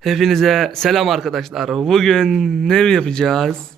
Hepinize selam arkadaşlar. Bugün ne yapacağız?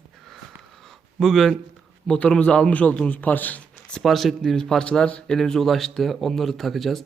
Bugün motorumuza almış olduğumuz parça, sipariş ettiğimiz parçalar elimize ulaştı. Onları takacağız.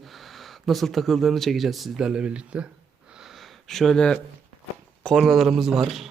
Nasıl takıldığını çekeceğiz sizlerle birlikte. Şöyle kornalarımız var.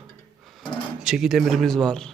Çeki demirimiz var.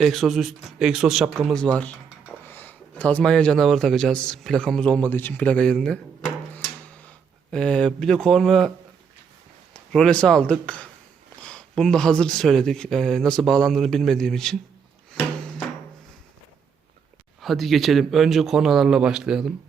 Egzoz üst, egzoz şapkamız var. Tazmanya canavarı takacağız. Plakamız olmadığı için plaka yerine. Ee, bir de korna rolesi aldık. Bunu da hazır söyledik. Ee, nasıl bağlandığını bilmediğim için. Hadi geçelim. Önce kornalarla başlayalım.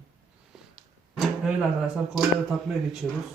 Evet arkadaşlar kornaları takmaya geçiyoruz.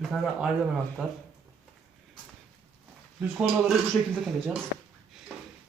Bir tane ayrı anahtar. Biz kornaları bu şekilde takacağız.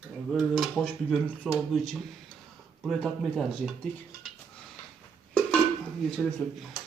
Ee, Böyle hoş bir görüntüsü olduğu için buraya takmayı tercih ettik. Hadi geçelim sökmeye.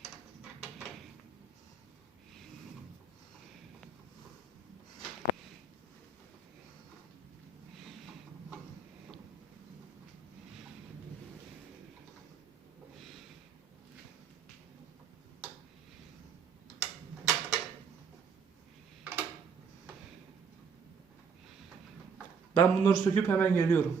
Ben bunları söküp hemen geliyorum.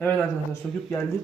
Evet arkadaşlar söküp geldik.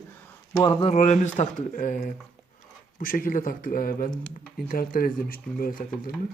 Bu arada rolemizi taktık. Ee, bu şekilde taktık. Ee, ben internetten izlemiştim böyle takıldığını.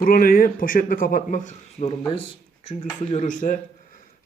Bu roleyi poşetle kapatmak zorundayız. Çünkü su görürse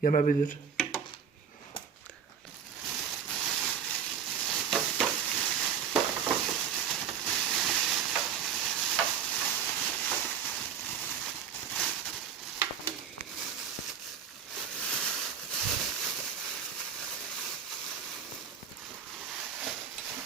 yanabilir.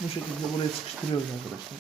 Bu şekilde buraya sıkıştırıyoruz arkadaşlar.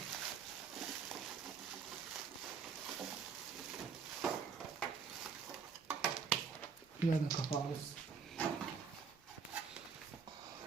Nerede kapağımız?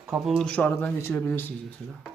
Kabloları şu aradan geçirebilirsiniz mesela.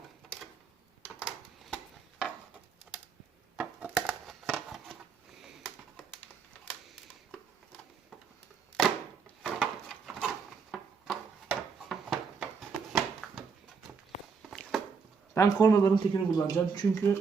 Ben kornaların tekini kullanacağım çünkü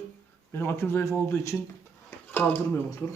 benim aküm zayıf olduğu için kaldırmıyor motor.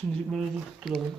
Şimdi böyle tutturalım.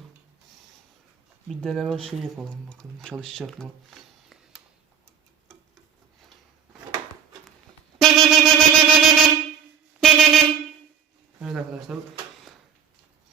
Bir deneme şey yapalım bakalım çalışacak mı? Evet arkadaşlar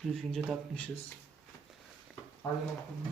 düzgünce takmışız. Hadi bakalım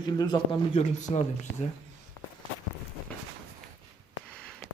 şekilde uzaktan bir görüntüsünü alayım size.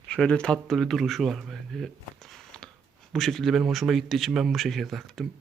Şöyle tatlı bir duruşu var bence. Bu şekilde benim hoşuma gittiği için ben bu şekilde taktım.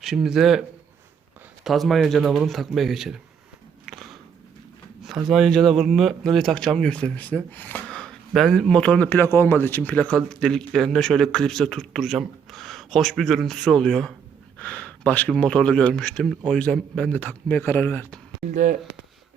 Şimdi de Tazmanya canavarını takmaya geçelim. Tazmanya canavarını nereye takacağımı göstereyim size. Ben motorumda plaka olmadığı için plaka deliklerine şöyle klipse tutturacağım. Hoş bir görüntüsü oluyor. Başka bir motorda görmüştüm. O yüzden ben de takmaya karar verdim. Şimdi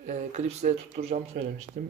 e, klipsle tutturacağım söylemiştim.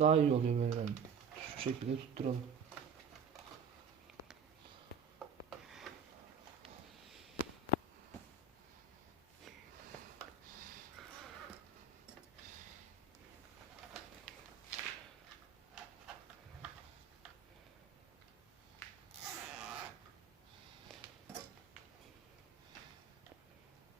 Daha iyi oluyor böyle. Şu şekilde tutturalım.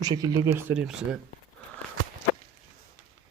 Şu şekilde göstereyim size.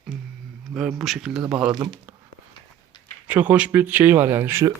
Hmm, Böyle bu şekilde de bağladım. Çok hoş bir şey var yani. Şu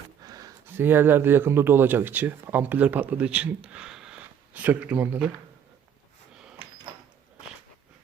sinyaller de yakında da olacak içi. Ampuller patladığı için söktüm onları.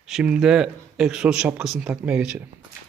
Şimdi de egzoz şapkasını takmaya geçelim.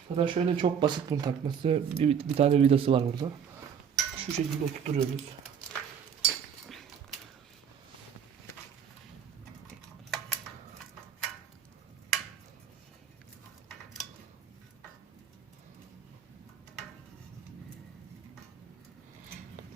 Zaten şöyle çok basit bunu takması. Bir, bir tane vidası var burada. Şu şekilde oturtuyoruz.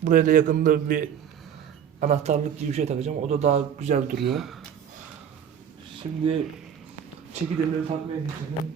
Buraya da yakında bir anahtarlık gibi bir şey takacağım. O da daha güzel duruyor. Şimdi çekideleri takmaya geçelim.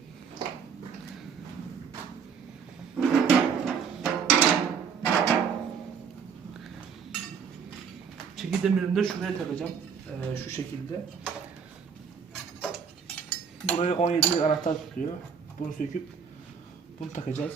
Çeki demirini de şuraya takacağım. Ee, şu şekilde. Buraya 17 anahtar tutuyor. Bunu söküp bunu takacağız.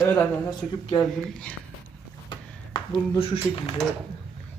Evet arkadaşlar söküp geldim. Bunu da şu şekilde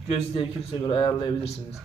göz zevkinize göre ayarlayabilirsiniz.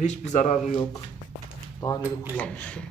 Hiçbir zararı yok. Daha önce de kullanmıştım.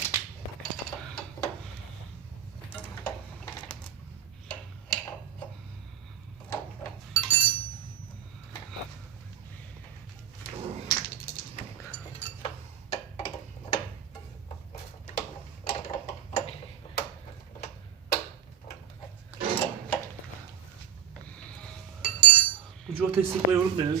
Bu cotayı sıkmayı unutmayın.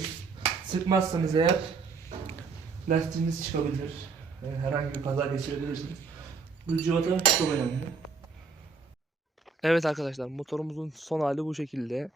Sıkmazsanız eğer lastiğiniz çıkabilir. Yani herhangi bir kaza geçirebilirsiniz. Bu civata çok önemli. Evet arkadaşlar motorumuzun son hali bu şekilde.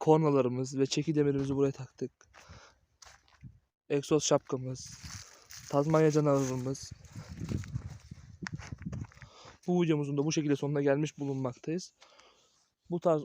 Kornalarımız ve çeki demirimizi buraya taktık. Egzoz şapkamız. Tazmanya canavarımız. Bu videomuzun da bu şekilde sonuna gelmiş bulunmaktayız. Bu tarz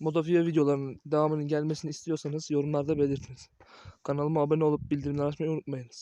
Motofiye videolarının devamının gelmesini istiyorsanız yorumlarda belirtiniz. Kanalıma abone olup bildirimleri açmayı unutmayınız.